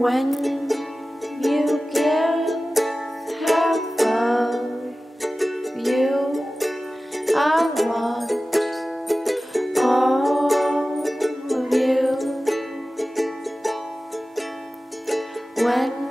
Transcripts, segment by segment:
When you give half of you, I want all of you. When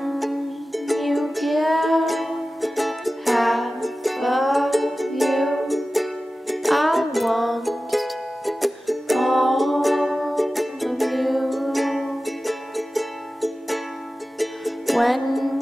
When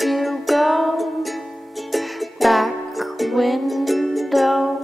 you go back window,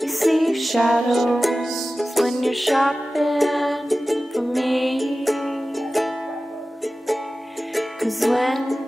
you see shadows when you're shopping for me. Cause when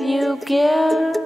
you give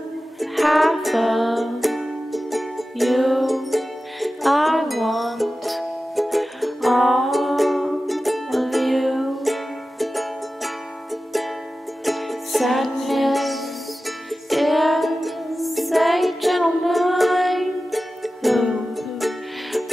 Sadness. Who,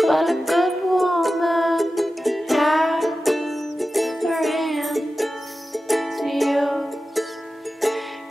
but a good woman has her hands.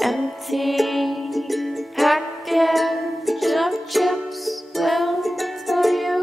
Empty package of chips will tell you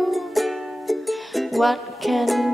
what can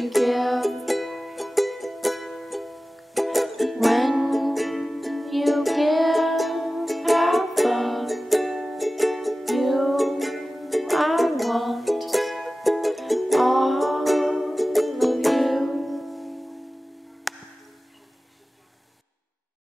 you. give